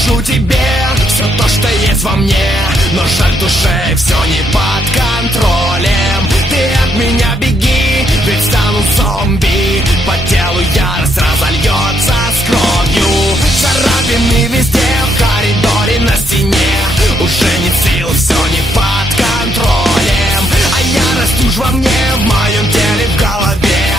покажу тебе все то, что есть во мне. Но жаль душе, все не под контролем.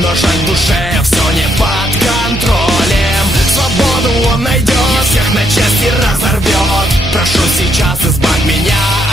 Но жаль душе все не под контролем. Свободу он найдет, всех на части разорвет Прошу сейчас избавь меня.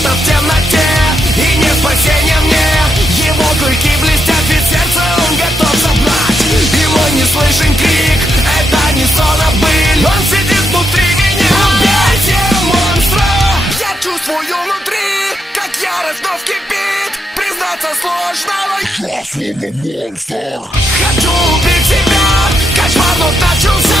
чувствую внутри, как ярость вновь кипит. Признаться сложно, но я словно монстр. Хочу убить тебя, кошмар вновь начался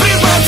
Признаться